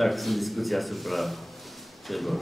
dacă sunt discuții asupra celor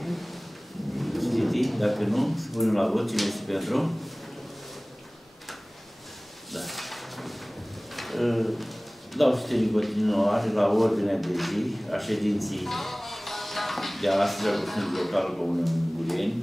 cititi, dacă nu, spunem la vot cine este pentru. Da. Uh, dau știri în continuare la ordinea de zi a ședinții de astăzi a Consiliului Local Comună Gurieni,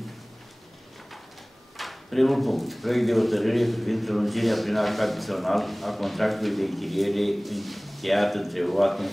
Primul punct. Proiect de hotărâre privind prelungirea prin act adițional a contractului de închiriere încheiat între UAT, în,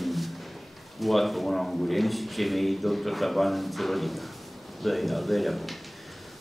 UAT Comuna Ungureni și CMI Dr. Taban în Țărodica. Doi, al doilea punct.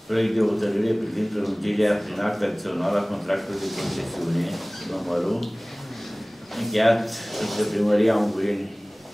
Proiect de hotărâre privind prelungirea prin act adițional a contractului de concesiune, numărul, încheiat între Primăria Ungureni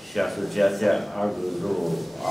și Asociația Agro,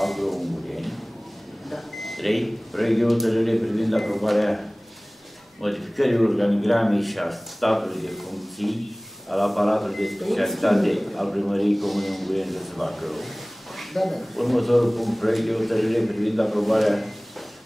Agro Ungureni. Da. 3. Proiect de hotărâre privind aprobarea modificării organigramei și a statului de funcții al aparatului de specialitate al primăriei Comunei Ungureni de Bacău. Da, da. Următorul punct, proiect de hotărâre privind aprobarea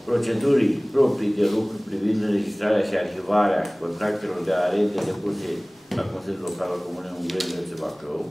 procedurii proprii de lucru privind înregistrarea și arhivarea contractelor de arende depuse la Consiliul Local al Comunei Ungureni de Bacău.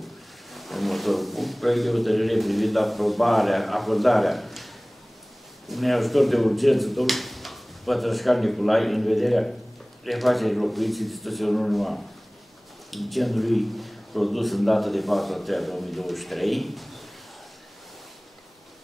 Următorul punct, proiect de hotărâre privind aprobarea, acordarea unui ajutor de urgență, domnul Pătrășcan Niculai în vederea refacerii locuinții instituțiilor în urma incendiului produs în data de 4 3 2023.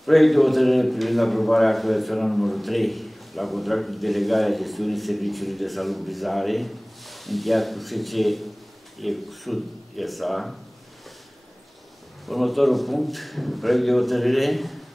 Proiect de hotărâre privind aprobarea actului numărul 3 la contractul de delegare a gestiunii serviciului de salubrizare încheiat cu SC Sud SA. Următorul punct, proiect de hotărâre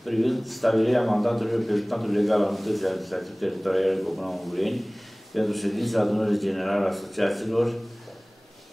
privind stabilirea mandatului reprezentantului legal al unității administrative teritoriale Comuna Ungureni pentru ședința adunării generale a asociațiilor,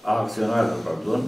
a acționarilor, pardon,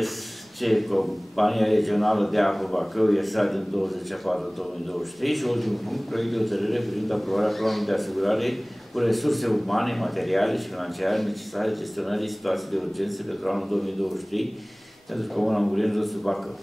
este Compania Regională de Apă Bacău, ESA din 24-2023 și ultimul punct, proiect de hotărâre privind aprobarea planului de asigurare cu resurse umane, materiale și financiare necesare gestionării situației de urgență pentru anul 2023 pentru Comuna Ungureni, Răsul Bacău.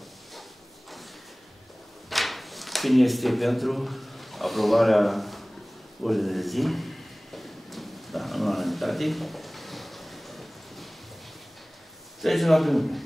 Cine este pentru aprobarea ordinii de zi? Da, în unanimitate. Trecem la primul punct.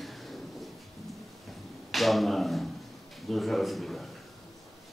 Doamna Dușoara Sibilar.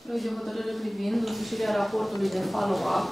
Proiect de hotărâre privind însușirea raportului de follow-up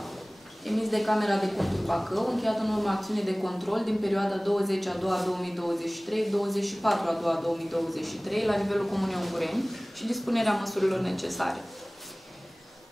emis de Camera de Conturi Bacău, încheiat în urma acțiunii de control din perioada 20 a 2 2023, 24 a 2 2023, la nivelul Comunei Ungureni și dispunerea măsurilor necesare.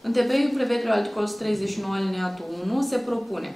În temeiul prevederilor articolul 39 alineatul 1 se propune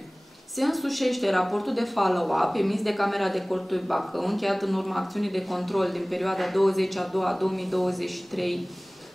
se însușește raportul de follow-up emis de Camera de Corturi Bacău, încheiat în urma acțiunii de control din perioada 20 a 2 2023,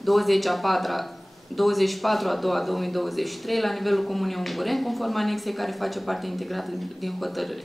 20 a 4 24 a 2 2023 la nivelul Comunei Ungureni, conform anexei care face parte integrată din hotărâre.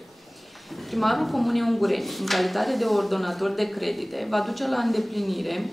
Primarul Comunei Ungureni, în calitate de ordonator de credite, va duce la îndeplinire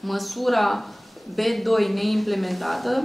măsura B2 neimplementată,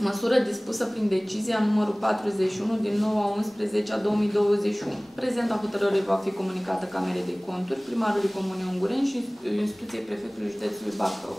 măsură dispusă prin decizia numărul 41 din 9 a 11 a 2021. Prezenta hotărâre va fi comunicată Camerei de Conturi, primarului Comunei Ungureni și instituției prefectului județului Bacău.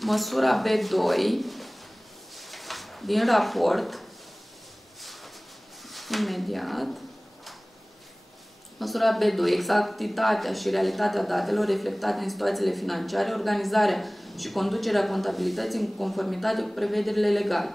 Măsura B2 din raport, imediat, Măsura B2. Exactitatea și realitatea datelor reflectate în situațiile financiare, organizarea și conducerea contabilității în conformitate cu prevederile legale.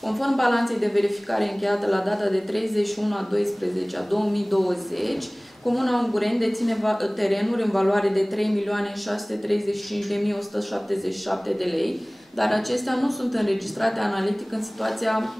Conform balanței de verificare încheiată la data de 31 a 12 a 2020, Comuna Ungureni deține terenuri în valoare de 3.635.177 de lei, dar acestea nu sunt înregistrate analitic în situația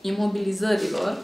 imobilizărilor,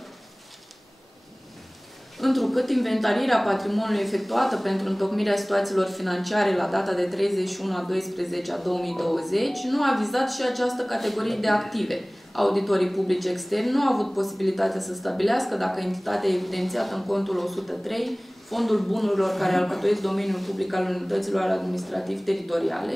întrucât inventarierea patrimoniului efectuată pentru întocmirea situațiilor financiare la data de 31 a 12 a 2020 nu a vizat și această categorie de active. Auditorii publici externi nu au avut posibilitatea să stabilească dacă entitatea evidențiată în contul 103, fondul bunurilor care alcătuiesc domeniul public al unităților administrativ teritoriale,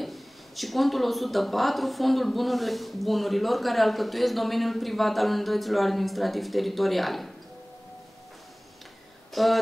și contul 104, fondul bunurilor care alcătuiesc domeniul privat al unităților administrativ teritoriale. Uh,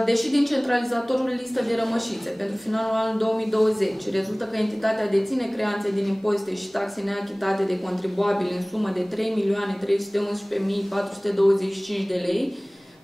deși din centralizatorul listă de rămășițe pentru finalul anului 2020 rezultă că entitatea deține creanțe din impozite și taxe neachitate de contribuabili în sumă de 3.311.425 de lei,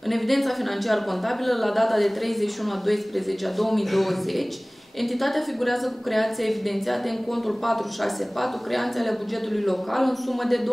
în evidența financiar contabilă la data de 31 a 12 a 2020, entitatea figurează cu creanțe evidențiate în contul 464, creanțe ale bugetului local în sumă de 2.017.306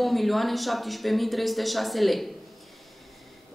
lei.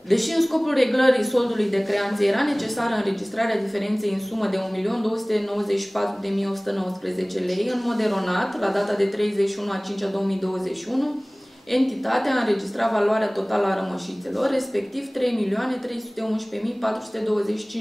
Deși în scopul reglării soldului de creanțe era necesară înregistrarea diferenței în sumă de 1.294.119 lei, în mod eronat, la data de 31 a 5 a 2021, entitatea a înregistrat valoarea totală a rămășițelor, respectiv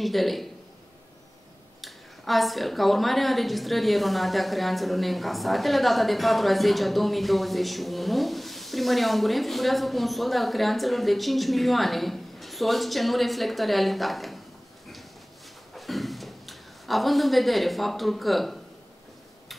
3.311.425 de lei. Astfel, ca urmare a înregistrării eronate a creanțelor neîncasate, la data de 4 a 10 a 2021, Primăria Unguren figurează cu un sold al creanțelor de 5 milioane, sold ce nu reflectă realitatea. Având în vedere faptul că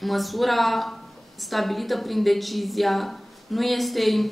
măsura stabilită prin decizia nu este,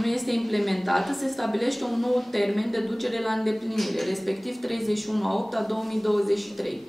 nu este implementată, se stabilește un nou termen de ducere la îndeplinire, respectiv 31 a 8 a 2023.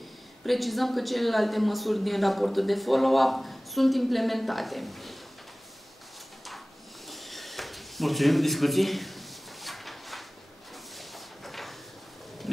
Precizăm că celelalte măsuri din raportul de follow-up sunt implementate. Mulțumim. Discuții?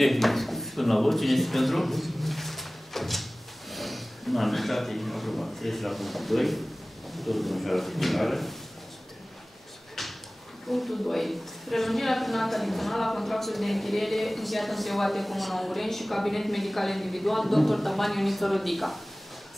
discuții. Până la vot. Cine este pentru? Unanimitate. Aprobat. Treci la punctul 2. Tot domnișoara secretară. Punctul 2. Prelungirea prin act adițional a contractului de închiriere încheiat între OAT Comuna Uren și Cabinet Medical Individual, dr. Taban Ioniță Rodica.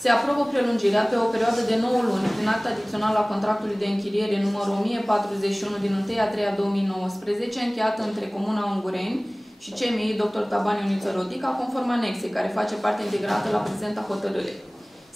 Se aprobă prelungirea pe o perioadă de 9 luni prin act adițional la contractului de închiriere numărul 1041 din 1 a 3 a 2019 încheiat între Comuna Ungureni și CMI Dr. Taban Ioniță Rodica conform anexei care face parte integrată la prezenta hotărâre.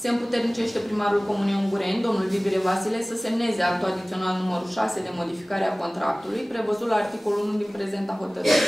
Se împuternicește primarul Comunei Ungureni, domnul Vibire Vasile, să semneze actul adițional numărul 6 de modificare a contractului, prevăzut la articolul 1 din prezenta hotărâre.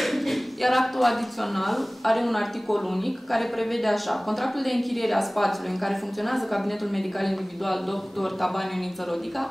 Iar actul adițional are un articol unic care prevede așa. Contractul de închiriere a spațiului în care funcționează cabinetul medical individual Dr. Tabani Ioniță Rodica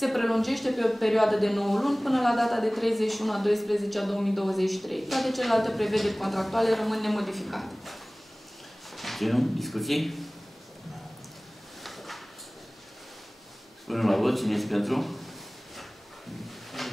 se prelungește pe o perioadă de 9 luni până la data de 31 a 12 a 2023. Toate celelalte prevederi contractuale rămân nemodificate. Discuții? Până la vot, cine este pentru?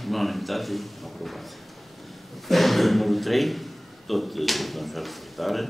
Unanimitate, aprobat. Numărul 3, tot domnul secretară.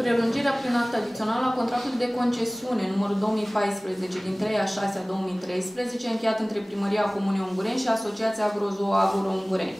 Prelungirea prin act adițional a contractului de concesiune numărul 2014 din 3 a 6 a 2013 încheiat între Primăria Comunei Ungureni și Asociația Agrozo Agro Ungureni.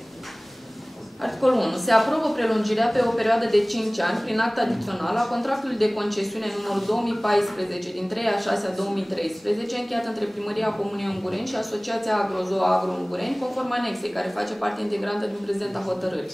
Articolul 1. Se aprobă prelungirea pe o perioadă de 5 ani prin act adițional a contractului de concesiune numărul 2014 din 3 a 6 a 2013 încheiat între Primăria Comunei Ungureni și Asociația Agrozo Agro Ungureni conform anexei care face parte integrantă din prezenta hotărâri.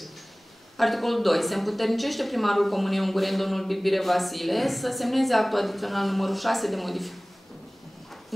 Articolul 2. Se împuternicește primarul Comunei Ungureni, domnul Birbire Vasile, să semneze actul adițional numărul 6 de modificare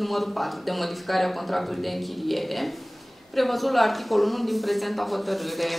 numărul 4 de modificare a contractului de închiriere, prevăzut la articolul 1 din prezenta hotărâre.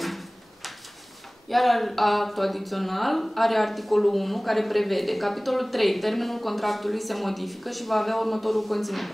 Iar actul adițional are articolul 1 care prevede capitolul 3. Termenul contractului se modifică și va avea următorul conținut.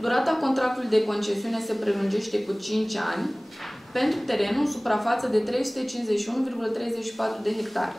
Durata contractului de concesiune se prelungește cu 5 ani pentru terenul în suprafață de 351,34 de hectare.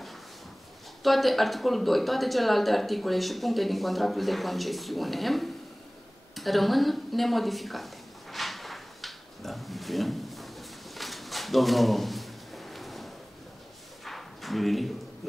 Toate, articolul 2, toate celelalte articole și puncte din contractul de concesiune rămân nemodificate. Da, mulțumim. Domnul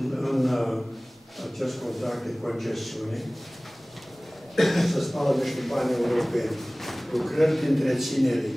în, în uh, acest contract de concesiune să spală niște bani europeni. Lucrări de întreținere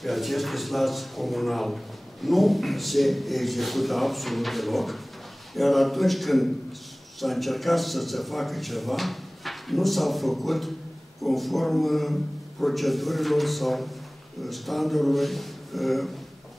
pe acest slat comunal nu se execută absolut deloc, iar atunci când s-a încercat să se facă ceva, nu s-a făcut conform uh, procedurilor sau uh, standardului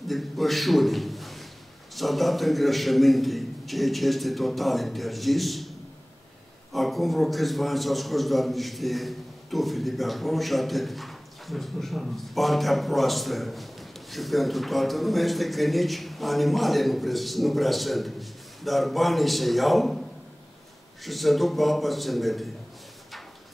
de pășuni s-a dat îngrășăminte, ceea ce este total interzis. Acum vreo câțiva ani s-au scos doar niște tufi de pe acolo și atât. Partea proastă și pentru toată lumea este că nici animale nu prea, nu prea sunt. Dar banii se iau și se duc pe apă țâmbete.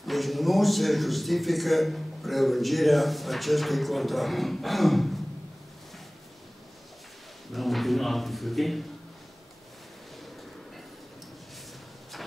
Deci nu se justifică prelungirea acestui contract. Vreau un film al discuții?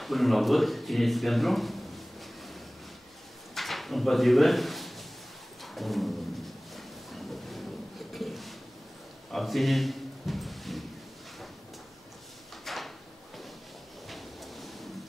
Până la vot. Cine este pentru? Împotrivă? Abține?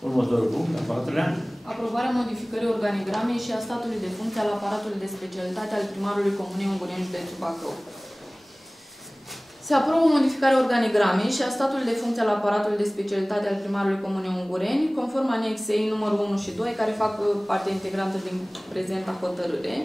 Următorul punct, a patrulea. Aprobarea modificării organigramei și a statului de funcție al aparatului de specialitate al primarului Comunei Ungureni, județul Bacău. Se aprobă modificarea organigramei și a statului de funcție al aparatului de specialitate al primarului Comunei Ungureni, conform anexei numărul 1 și 2, care fac parte integrantă din prezenta hotărâre,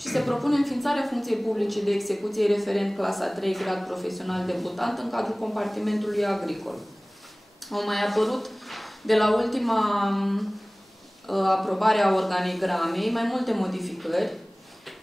și se propune înființarea funcției publice de execuție referent clasa 3, grad profesional debutant, în cadrul compartimentului agricol. Au mai apărut de la ultima uh, aprobare a organigramei mai multe modificări.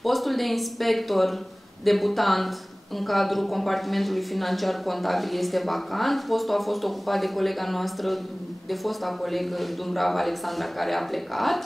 Postul de inspector debutant în cadrul compartimentului financiar contabil este vacant. Postul a fost ocupat de colega noastră, de fosta colegă Dumbrava Alexandra, care a plecat.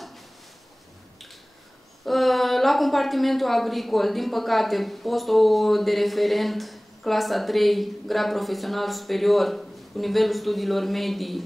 Uh, la compartimentul agricol, din păcate, postul de referent clasa 3, grad profesional superior, cu nivelul studiilor medii,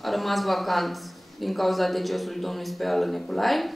a rămas vacant din cauza decesului domnului Speală Neculai.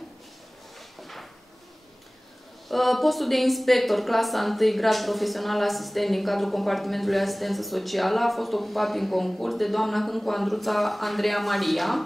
Uh, postul de inspector, clasa 1, grad profesional asistent din cadrul compartimentului asistență socială, a fost ocupat prin concurs de doamna Hâncu Andruța Andreea Maria.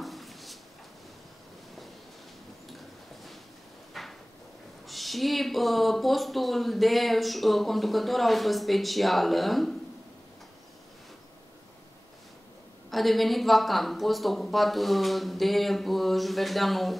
Și uh, postul de uh, conducător autospecială a devenit vacant, post ocupat uh, de uh, Juverdeanu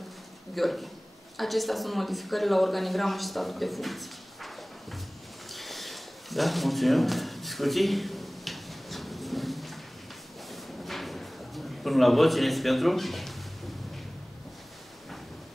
Gheorghe. Acestea sunt modificările la organigramă și statul de funcție. Da, mulțumim. Discuții? Până la vot, cine este pentru?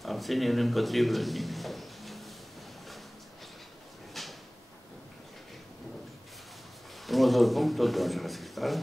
Abținere împotrivă. Următorul punct, tot doamna secretară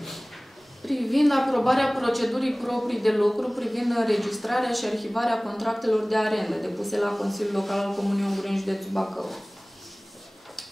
privind aprobarea procedurii proprii de lucru privind înregistrarea și arhivarea contractelor de arendă depuse la Consiliul Local al Comunii Ungureni, județul Bacău.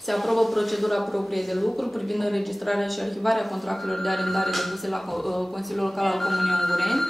Se aprobă procedura proprie de lucru privind înregistrarea și arhivarea contractelor de arendare depuse la uh, Consiliul Local al Comunii Ungureni,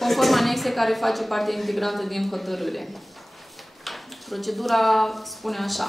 conform anexe care face parte integrantă din hotărâre. Procedura spune așa.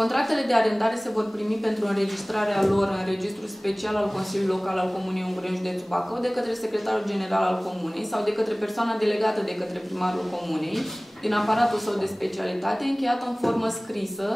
Contractele de arendare se vor primi pentru înregistrarea lor în registrul special al Consiliului Local al Comunei Ungureni, județul Bacău, de către secretarul general al Comunei sau de către persoana delegată de către primarul Comunei, din aparatul său de specialitate, încheiată în formă scrisă,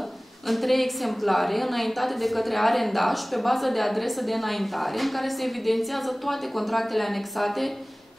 în trei exemplare, înaintate de către arendaș, pe bază de adresă de înaintare, în care se evidențiază toate contractele anexate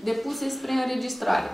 depuse spre înregistrare.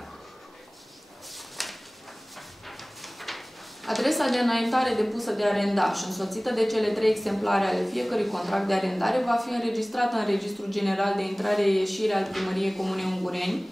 Adresa de înaintare depusă de arendaș, însoțită de cele trei exemplare ale fiecărui contract de arendare, va fi înregistrată în Registrul General de Intrare-Ieșire al Primăriei Comunei Ungureni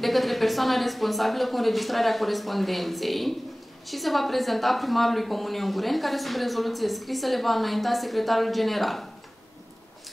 de către persoana responsabilă cu înregistrarea corespondenței și se va prezenta primarului Comunei Ungureni, care sub rezoluție scrisă le va înainta secretarul general.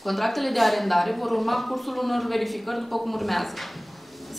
Contractele de arendare vor urma cursul unor verificări după cum urmează.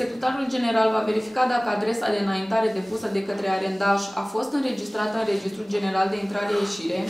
Secretarul General va verifica dacă adresa de înaintare depusă de către arendaș a fost înregistrată în Registrul General de Intrare-Ieșire,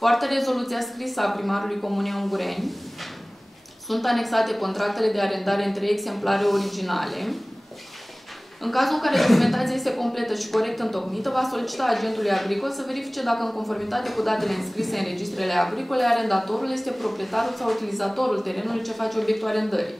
poartă rezoluția scrisă a primarului Comunei Ungureni, sunt anexate contractele de arendare în trei exemplare originale. În cazul în care documentația este completă și corect întocmită, va solicita agentului agricol să verifice dacă în conformitate cu datele înscrise în registrele agricole, arendatorul este proprietarul sau utilizatorul terenului ce face obiectul arendării.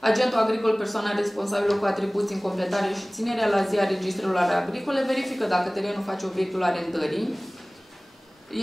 Agentul agricol, persoana responsabilă cu atribuții în completare și ținerea la zi a registrelor agricole, verifică dacă terenul face obiectul arendării,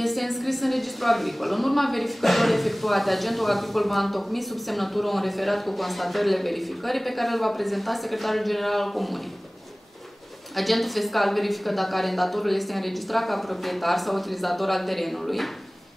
este înscris în registrul agricol. În urma verificărilor efectuate, agentul agricol va întocmi sub semnătură un referat cu constatările verificării pe care îl va prezenta secretarul general al comunei. Agentul fiscal verifică dacă arendatorul este înregistrat ca proprietar sau utilizator al terenului,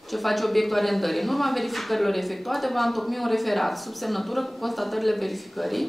ce face obiectul arendării. În urma verificărilor efectuate, va întocmi un referat sub semnătură cu constatările verificării,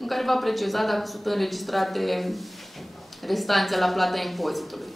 în care va preciza dacă sunt înregistrate restanțe la plata impozitului.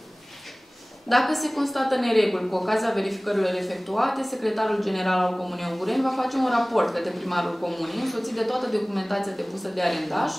Dacă se constată nereguli cu ocazia verificărilor efectuate, secretarul general al Comunei Ogureni va face un raport către primarul comunei, însoțit de toată documentația depusă de arendaș,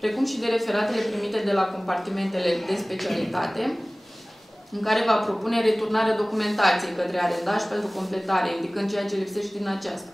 precum și de referatele primite de la compartimentele de specialitate, în care va propune returnarea documentației către arendaș pentru completare, indicând ceea ce lipsește din aceasta.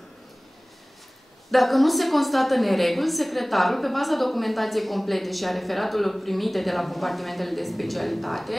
Dacă nu se constată nereguli, secretarul, pe baza documentației complete și a referatelor primite de la compartimentele de specialitate,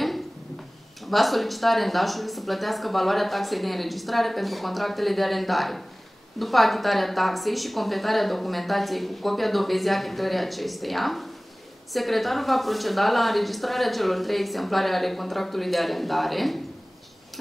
va solicita arendașului să plătească valoarea taxei de înregistrare pentru contractele de arendare. După achitarea taxei și completarea documentației cu copia dovezii achitării acesteia, secretarul va proceda la înregistrarea celor trei exemplare ale contractului de arendare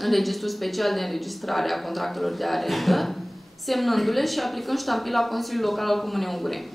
în registrul special de înregistrare a contractelor de arendă, semnându-le și aplicând ștampila Consiliului Local al Comunei Ungureni.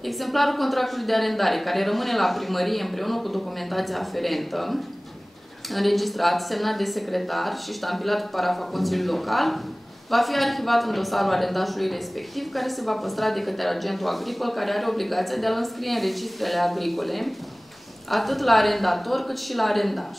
Exemplarul contractului de arendare, care rămâne la primărie împreună cu documentația aferentă, înregistrat, semnat de secretar și ștampilat cu parafa Consiliului Local, va fi arhivat în dosarul arendașului respectiv, care se va păstra de către agentul agricol, care are obligația de a-l înscrie în registrele agricole, atât la arendator cât și la arendaș.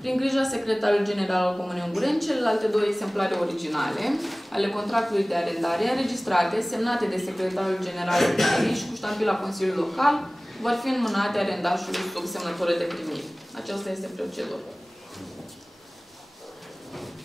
Prin grija secretarului general al Comunei Unguren, celelalte două exemplare originale ale contractului de arendare înregistrate, semnate de secretarul general al primării și cu ștampila Consiliului Local, vor fi înmânate arendașului sub semnătură de primire. Aceasta este procedura.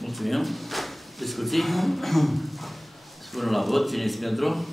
Mulțumim. Discuții? Spunem la vot. Cine este pentru?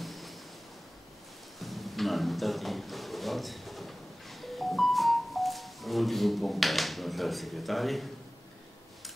Unanimitate. Aprobat. Ultimul punct, domnul secretare.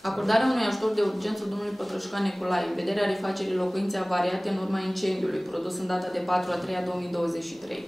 Acordarea unui ajutor de urgență domnului Pătrășcan Nicolae în vederea refacerii locuinței avariate în urma incendiului produs în data de 4 a 3 a 2023.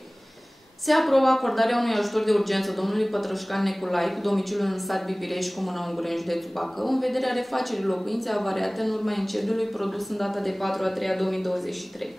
Se aprobă acordarea unui ajutor de urgență domnului Pătrășcan Nicolae cu domiciliul în sat Bibireș, Comuna Unguren, județul Bacău, în vederea refacerii locuinței avariate în urma incendiului produs în data de 4 a 3 a 2023.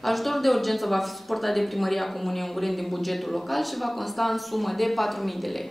Ajutorul de urgență va fi suportat de primăria Comunei Unguren din bugetul local și va consta în sumă de 4.000 de lei.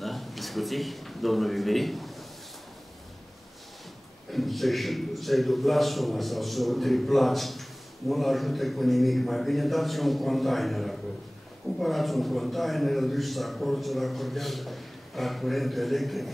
Da? Discuții? Domnul Viveri? Să-i dubla suma sau să o triplați, nu-l ajute cu nimic. Mai bine dați un container acolo. Cumpărați un container, îl duci acolo, să-l acordează la curent electric.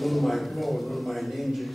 Nu mai plouă, nu mai ninge.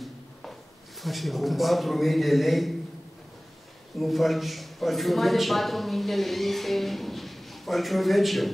Cu 4.000 de lei nu faci, faci o Suma de vecie. 4.000 de lei este, Faci o vecie.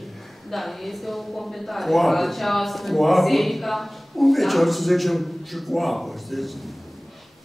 da, este o completare. Cu apă. La cea Cu apă. biserica. Un vece, Da. o să zicem, și cu apă, știți?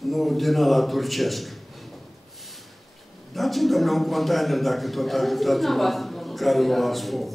Nu din ăla turcesc. Dați-mi, domnule, un container, dacă tot ajutați Dumneavoastră, domnul care secretar. luați foc.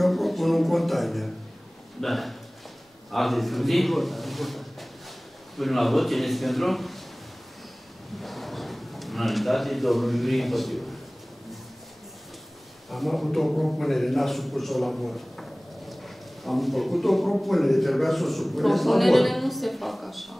Eu propun un container. Da. Alte discuții? Punem la vot. Cine este pentru? Unanimitate. Domnul Viveri împotriva. Am avut o propunere, n-a supus-o la vot. Am făcut o propunere, trebuia să o supuneți la vot. Propunerile nu se fac așa.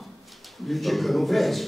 De ce? Că nu vreți.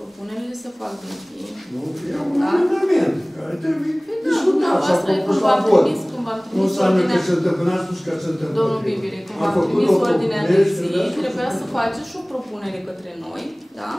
Propunerile se fac din timp. Nu fie un Da. amendament care trebuie Păi da, discutat sau dumneavoastră, propus când la v-am vot. trimis, când v-am Nu trimis înseamnă că ordinea, se întâmplă, n-a spus că se întâmplă. domnul Bibire, când Am v-am făcut trimis o ordinea de propunere și zi, trebuia să trebuia să fac. faceți și o propunere către noi, da?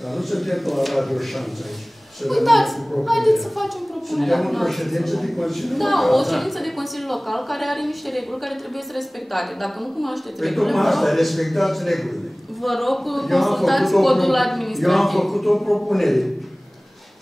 Dar nu suntem pe la Radio Șanț aici. Să Uitați, venim cu propunere. haideți să facem propunerea Suntem într-o noastră. ședință de Consiliu Da, Local. o ședință de Consiliu Local care are niște reguli care trebuie să respectate. Dacă nu cunoașteți Păi regulile, tocmai vă asta, rog, respectați regulile. Vă rog Eu am consultați făcut o codul pro- Eu am administrativ. făcut o propunere.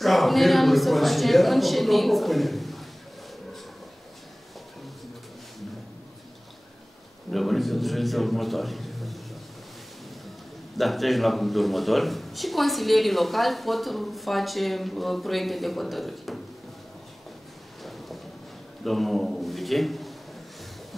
Ca Propunerea nu regulă se face consilier, am în făcut o ședință. propunere. Rămânem pentru ședința următoare. Da, trecem la punctul următor. Și consilierii locali pot face uh, proiecte de hotărâri. Domnul Vice?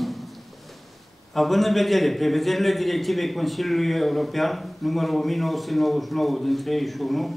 Având în vedere prevederile directivei Consiliului European numărul 1999 din 31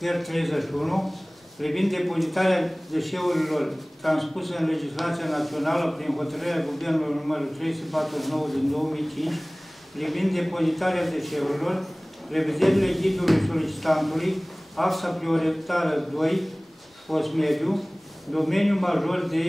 per 31 privind depozitarea deșeurilor transpusă în legislația națională prin hotărârea Guvernului numărul 349 din 2005 privind depozitarea deșeurilor, prevederile ghidului solicitantului, axa prioritară 2, Postmediu, domeniul major de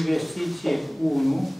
investiție 1,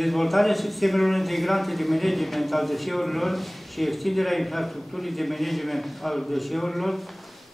dezvoltarea sistemelor integrante de management al deșeurilor și extinderea infrastructurii de management al deșeurilor,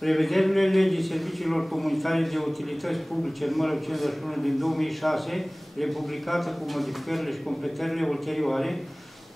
prevederile legii serviciilor comunitare de utilități publice numărul 51 din 2006, republicată cu modificările și completările ulterioare,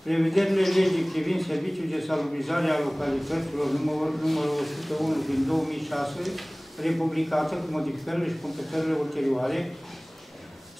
prevederile legii privind serviciul de salubrizare a localităților numărul, numărul 101 din 2006, republicată cu modificările și completările ulterioare,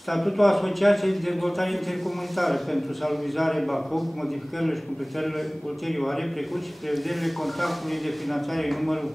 Statutul Asociației de Dezvoltare Intercomunitară pentru Salubrizare Bacău, cu modificările și completările ulterioare, precum și prevederile contractului de finanțare numărul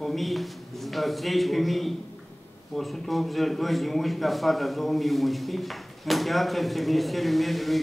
13.182 din 11 afara 2011, încheiată între Ministerul Mediului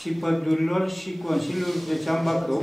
și Pădurilor și Consiliul Județean Bacău,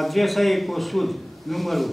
adresa Ecosud, numărul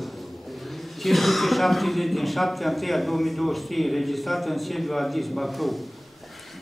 570 din 7 a 1 2023, registrată în sediul Adis Bacău,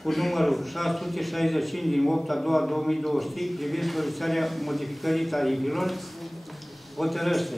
cu numărul 665 din 8 a 2 2023, privind solicitarea modificării tarifelor, hotărăște.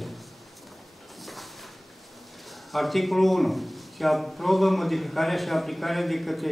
Articolul 1. Se aprobă modificarea și aplicarea de către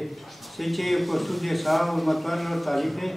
SCE Costul de SA următoarelor tarife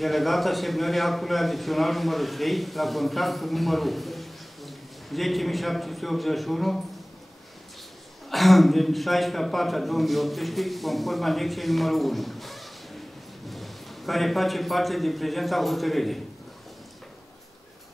delegată semnării actului adițional numărul 3 la contractul numărul 10.781 din 16 a 4 a 2018, conform anexei numărul 1, care face parte din prezenta hotărâre.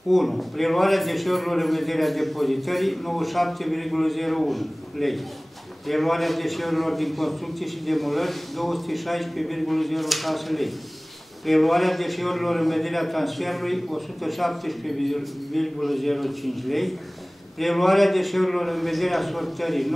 1. Preluarea deșeurilor în vederea depozitării 97,01 lei. Preluarea deșeurilor din construcții și demolări 216,06 lei. Preluarea deșeurilor în vederea transferului 117,05 lei. Preluarea deșeurilor în vederea sortării 900,02.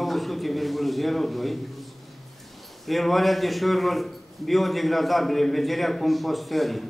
Preluarea deșeurilor biodegradabile în vederea compostării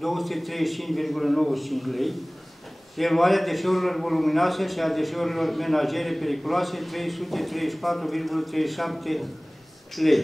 235,95 lei. Preluarea deșeurilor voluminoase și a deșeurilor menajere periculoase 334,37 lei.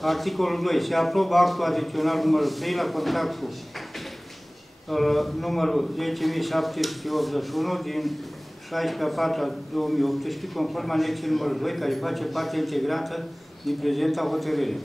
Articolul 2. Se aprobă actul adițional numărul 3 la contractul uh, numărul 10.781 din 16 4 2018, conform anexei numărul 2, care face parte integrantă din prezenta hotărâre.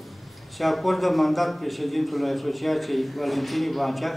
Se acordă mandat președintului Asociației Valentin Ivancea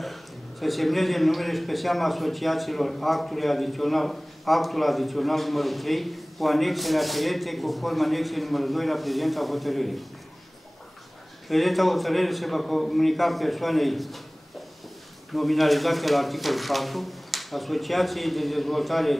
să semneze în numele și pe seama asociațiilor actului adițional, actul adițional numărul 3 cu anexele aferente conform anexei numărul 2 la prezenta hotărâre. Prezenta hotărâre se va comunica persoanei nominalizate la articolul 4, Asociației de Dezvoltare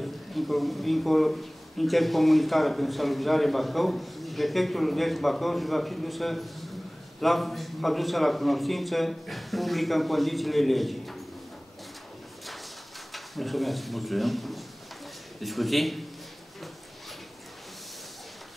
Intercomunitară pentru Salubrizare Bacău, prefectul județ Bacău și va fi dusă la, adusă la cunoștință publică în condițiile legii. Mulțumesc. Mulțumim. Discuții?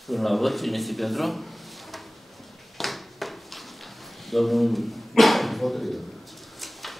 Până la vot, cine este pentru? Domnul Împotrivă.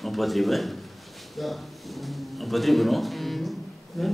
împotrivă? Da. Împotrivă, nu?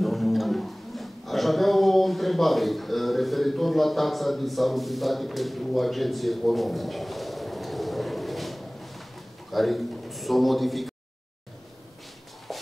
Domnul Aș avea o întrebare eh, referitor la taxa de salubritate pentru agenții economici, care s-o modificat.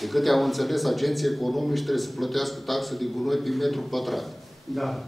De câte am înțeles, agenții economici trebuie să plătească taxă de gunoi pe metru pătrat Da.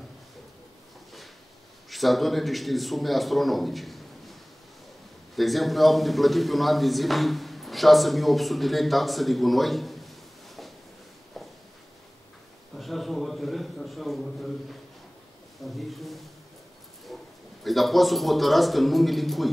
și să adune niște sume astronomice. De exemplu, eu am de plătit pe un an de zile 6800 de lei taxă de gunoi Așa s-au hotărât, așa au hotărât Adisul. Păi dar poate să hotărască în numele cui?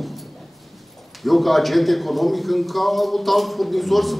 Eu, ca agent economic, încă am avut alt furnizor să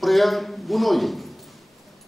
preia gunoiul.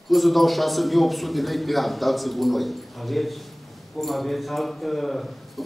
Cum să dau 6.800 de lei pe an, taxă gunoi? Aveți, cum aveți altă...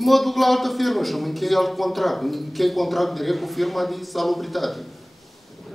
Mă duc la altă firmă și îmi închei alt contract. Închei contract direct cu firma de salubritate.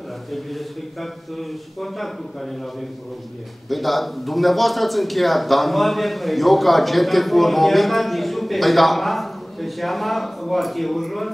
Da, trebuie respectat uh, și contractul care îl avem cu România. Păi dar dumneavoastră ați încheiat, dar Nu avem noi. eu ca agent Contractul economic, încheiat Adisul pe Păi da. seama, pe seama OAT-urilor,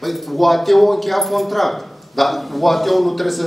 păi UAT-ul a încheiat contract. Dar UAT-ul nu trebuie să,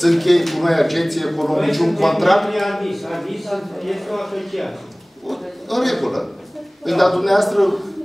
să încheie cu noi agenții economici un contract? Noi suntem Adis. Adis este o asociație. În regulă. Păi dar dumneavoastră,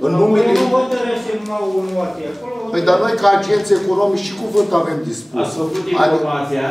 în numele... Nu hotărăște numai un OAT. Acolo Păi dar noi ca agenți economici și cuvânt avem dispus. Ați făcut Adică- informația.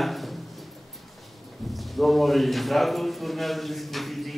Domnul registratul urmează discuții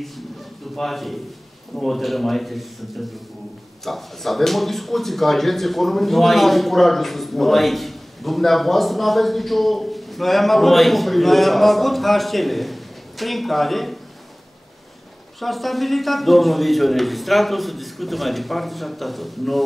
după aceea. Nu hotărâm aici ce se întâmplă cu... Da, să avem o discuție, ca agenți economici Nu nu aici. are curajul să Nu spună. aici. Dumneavoastră nu aveți nicio... Noi am avut, Noi- noi am avut HCL prin care s-a stabilit atât. Domnul vice-registratul să discută mai departe și atâta tot. Nu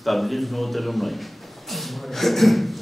stabilim, nu hotărâm noi.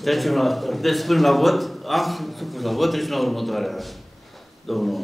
Trecem la... Deci până la vot, am supus la vot, trecem la următoarea. Domnul.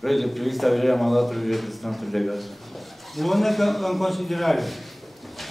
Proiect de privind stabilirea mandatului reprezentantului legal. Luând că în considerare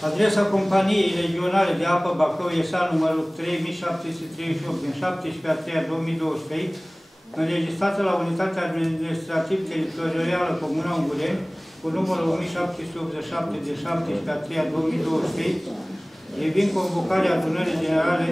Adresa companiei regionale de apă Bacău ESA numărul 3738 din 17 a 3 2023, înregistrată la Unitatea Administrativ-Teritorială Comuna Ungureni, cu numărul 1787 din 17 a 3 2023, privind convocarea adunării generale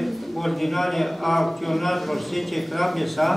ordinare a acționarilor SECE Crabesa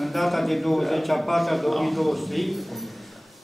în data de 20 a 4 a 2023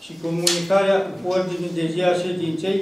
și comunicarea ordinii de zi a ședinței,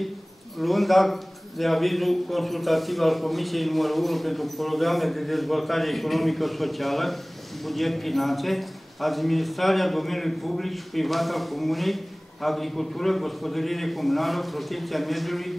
luând act de avizul consultativ al Comisiei numărul 1 pentru programe de dezvoltare economică-socială, buget finanțe, administrarea domeniului public și privat al comunei, agricultură, gospodărire comunală, protecția mediului,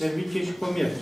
servicii și comerț.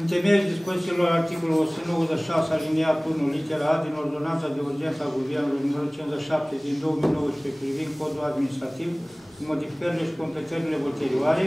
În temeiul dispozițiilor articolul 196 aliniat 1 litera A din Ordonanța de Urgență a Guvernului numărul 57 din 2019 privind codul administrativ, cu modificările și completările ulterioare,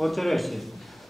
hotărăște.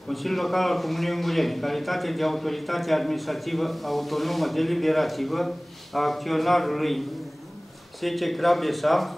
Consiliul Local al Comunei Ungureni, în calitate de autoritate administrativă autonomă deliberativă a acționarului Sece Crabesa,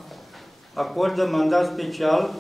acordă mandat special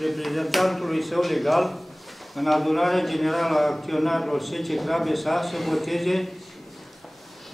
reprezentantului său legal în adunarea generală a acționarilor Sece Crabesa să voteze,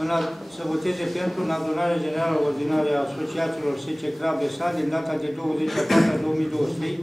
în a, să voteze pentru în adunarea generală ordinară a asociațiilor Sece Crabesa din data de 20 4 2023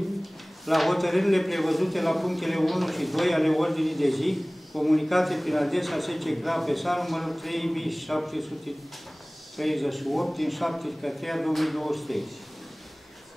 la hotărârile prevăzute la punctele 1 și 2 ale ordinii de zi, comunicate prin adresa SC Crabesa numărul 3738 din 17 2023.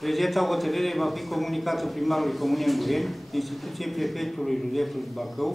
Prezenta hotărâre va fi comunicată primarului Comunei Îngureni, instituției prefectului județului Bacău,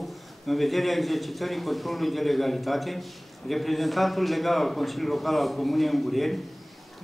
în vederea exercitării controlului de legalitate, reprezentantul legal al Consiliului Local al Comunei Îngureni,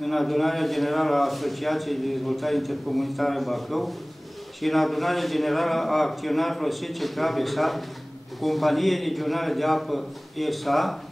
în adunarea generală a Asociației de Dezvoltare Intercomunitară Bacău și în adunarea generală a acționarilor SC Crabesa, Companie Regională de Apă ESA,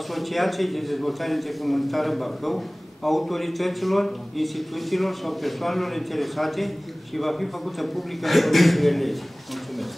Asociației de Dezvoltare Intercomunitară Bacău, autorităților, instituțiilor sau persoanelor interesate și va fi făcută publică în condițiile legii. Mulțumesc.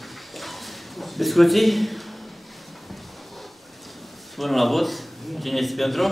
Discuții? Spun la vot. Cine este pentru?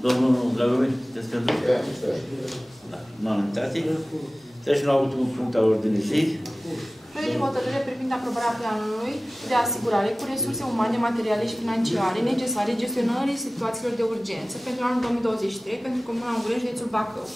Domnul Dragovici, sunteți pentru? Da. Unanimitate. Trecem la ultimul punct al ordinii zi. Proiect de hotărâre privind aprobarea planului de asigurare cu resurse umane, materiale și financiare necesare gestionării situațiilor de urgență pentru anul 2023 pentru Comuna Ungureni, județul Bacău.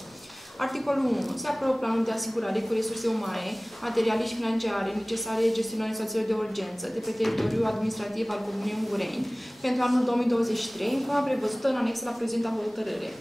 Articolul 1. Se aprobă planul de asigurare cu resurse umane, materiale și financiare necesare gestionării situațiilor de urgență de pe teritoriul administrativ al Comunei Ungureni pentru anul 2023, în forma prevăzută în anexă la prezenta hotărâre.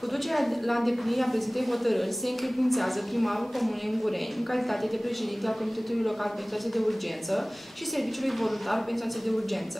Cu ducerea la îndeplinirea prezentei hotărâri se încredințează primarul Comunei Ungureni în calitate de președinte al Comitetului Local pentru Situații de Urgență și Serviciului Voluntar pentru Situații de Urgență.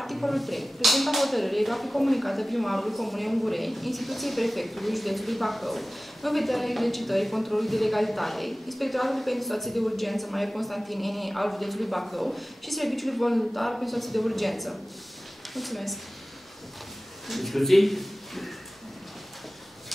Articolul 3. Prezenta hotărâre va fi comunicată primarului Comunei Ungureni, instituției prefectului județului Bacău, în vederea exercitării controlului de legalitate, Inspectoratului pentru Situații de Urgență Maria Constantinene al județului Bacău și Serviciului Voluntar pentru Situații de Urgență. Mulțumesc! Discuții?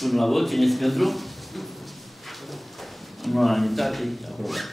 Spun la vot. Cine este pentru? În unanimitate, aprobat.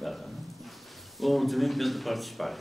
Gata, nu? Vă mulțumim pentru participare.